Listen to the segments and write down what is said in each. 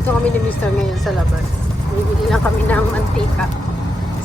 Dito kami ni Mr. ngayon sa labas. Bibili lang kami ng mantika.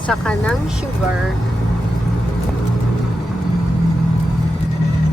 Saka ng sugar.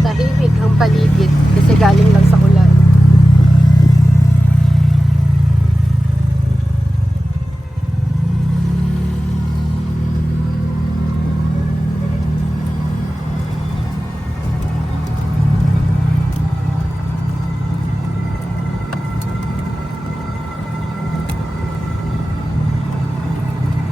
Tahimik ang paligid kasi galing lang sa ulan.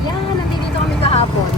Ayan, nandito kami kahapon.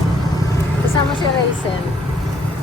Kasama si Raizen.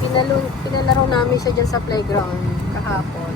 Pinalo, pinalaro namin siya dyan sa playground kahapon.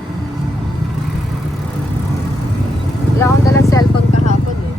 Wala akong dalang cellphone kahapon eh.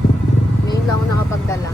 Ngayon lang ako nakapagdala.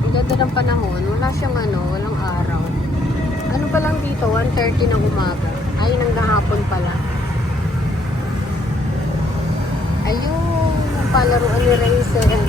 Ang ganda ng panahon. Wala siyang ano, walang araw. Ano pa lang dito? 1.30 ng umaga. Ay, nang hapon pala. Ayun, ang palaruan ni Raizen.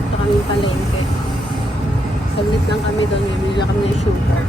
Ito kami palengke. Saglit lang kami doon. Bibili kami ng sugar.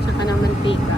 Tsaka ng mantika.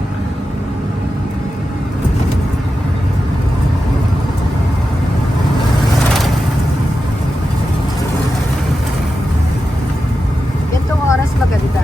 Gantong oras maganda.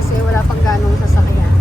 Kasi wala pang ganong sasakyan.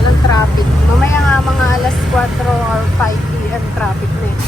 Walang traffic. Mamaya nga mga alas 4 or 5 p.m. traffic na eh.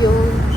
Ano yun?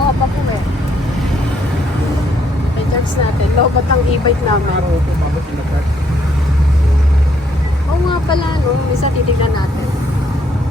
Oo, oh, papo eh. I-charge natin. Lobat ang e-bike namin. Oo nga pala, no? Misa titignan natin.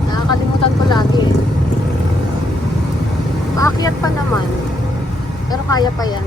Nakakalimutan ko lagi eh. Paakyat pa naman. Pero kaya pa yan.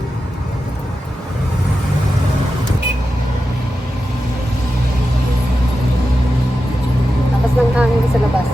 Tapos ng hangin sa labas.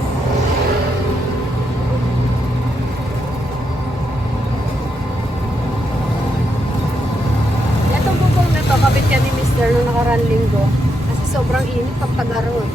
Itong bubong na to, kabit yan ni Mr. nung nakaraan linggo. Kasi sobrang init pag pag-araw. eh.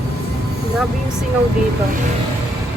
Grabe yung singaw dito.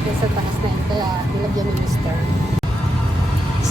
Kaya sa taas na yun, kaya nilagyan ni Mr.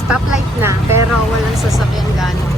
Stoplight na, pero walang sasakyan gano'n.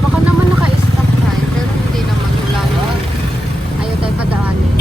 Baka naman naka-stop tayo, pero hindi naman. Wala naman. Ayaw tayo padaanin.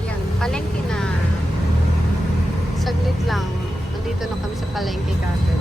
Ayan, palengke na. Saglit lang. Nandito na kami sa palengke kagad.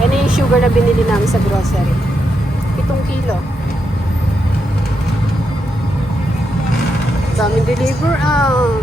Yan yung sugar na binili namin sa grocery. Pitong kilo. Daming deliver ah.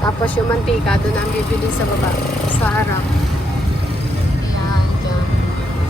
Tapos yung mantika, doon ang bibili sa baba. Sa harap. Ayan, dyan.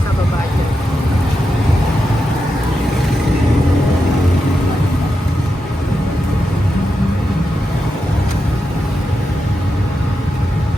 Sa baba dyan.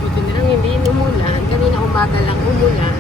Buti na lang hindi umulan. Kanina umaga lang umulan.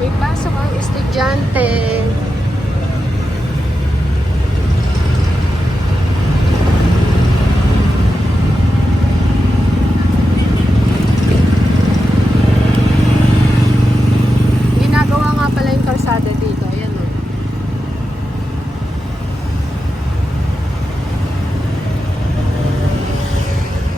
May pasok ang estudyante.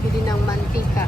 bibili ng mantika.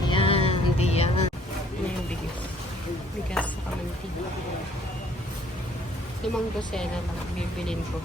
Ayan, hindi yan. Ano yung bigas? Bigas sa kamantika. Limang dosena lang bibilin ko.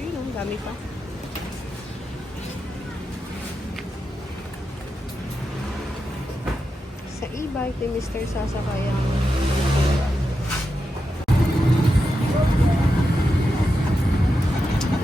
Ayun, ang dami pa. Sa e-bike ni Mr. sasakay ang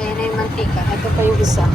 Ayan na yung mantika. Ito pa yung isa.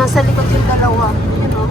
Nasa likod yung dalawa. Yan o.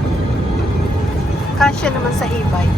Kasya naman sa e-bike.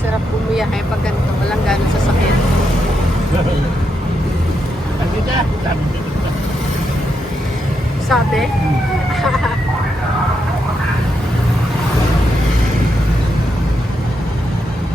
Sarap bumiyahe pag ganito. Walang gano'ng sasakyan. Sabi ka, sabi. Sabi?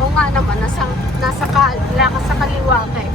Oo nga naman, nasa, nasa ka, lakas sa kaliwa ka eh.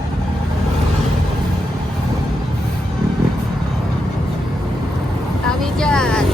Kami dyan.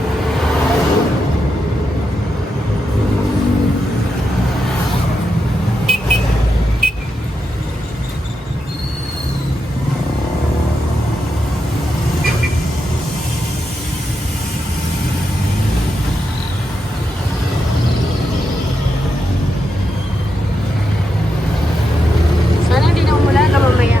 Sana hindi na umulan na mamaya.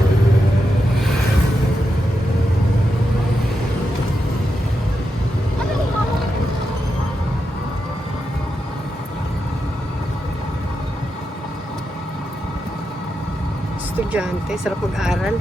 Estudyante, sarap mag-aral.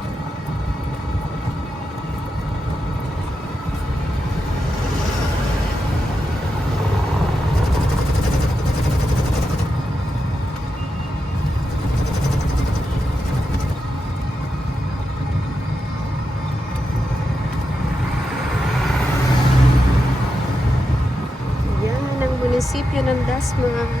Munisipyo ng Dasma.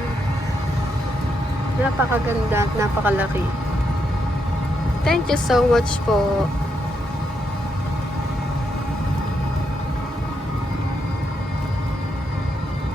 Napakaganda at napakalaki. Thank you so much po.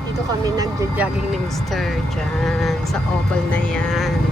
Dito kami nagja-jogging ni Mr. Dyan, sa oval na yan.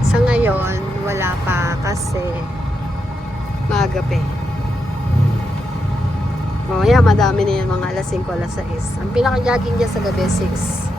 Sa ngayon, wala pa kasi magabi. Mamaya madami na yung mga alas 5, alas 6. Ang pinaka-jogging niya sa gabi 6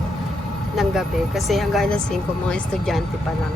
ng gabi kasi hanggang alas 5 mga estudyante pa lang.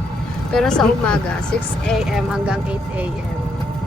Pero sa umaga 6 a.m. hanggang 8 a.m.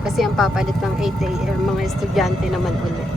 Kasi ang papalit ng 8 a.m. mga estudyante naman ulit.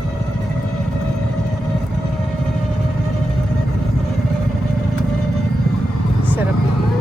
Sarap naman.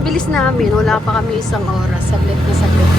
Ang bilis namin, wala pa kami isang oras. Saglit na saglit.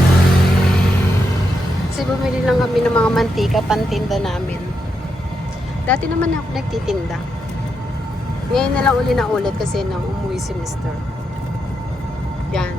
Kasi bumili lang kami ng mga mantika, pantinda namin. Dati naman ako nagtitinda. Ngayon na lang uli na ulit kasi nang umuwi si Mr. Yan.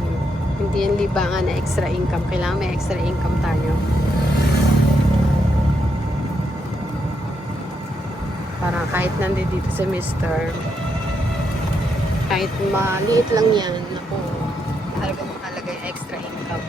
Hindi yan libangan na extra income. Kailangan may extra income tayo. Para kahit nandito dito si Mr. Kahit maliit lang yan, ako, mahalaga yung extra income.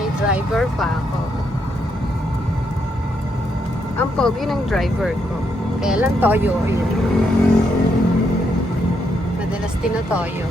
May driver pa ako. Ang pogi ng driver ko. Kaya lang toyo yun. Madalas tinatoyo.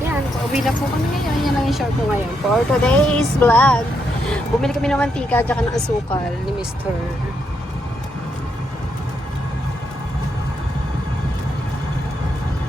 Yan, pauwi na po kami ngayon. Yan lang yung short ko ngayon for today's vlog. Bumili kami ng mantika at ng asukal ni Mr.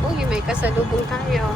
Uy, may kasalubong tayo.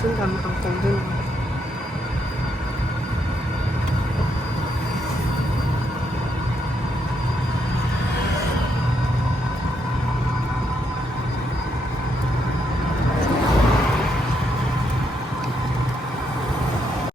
Ang dami ang dun.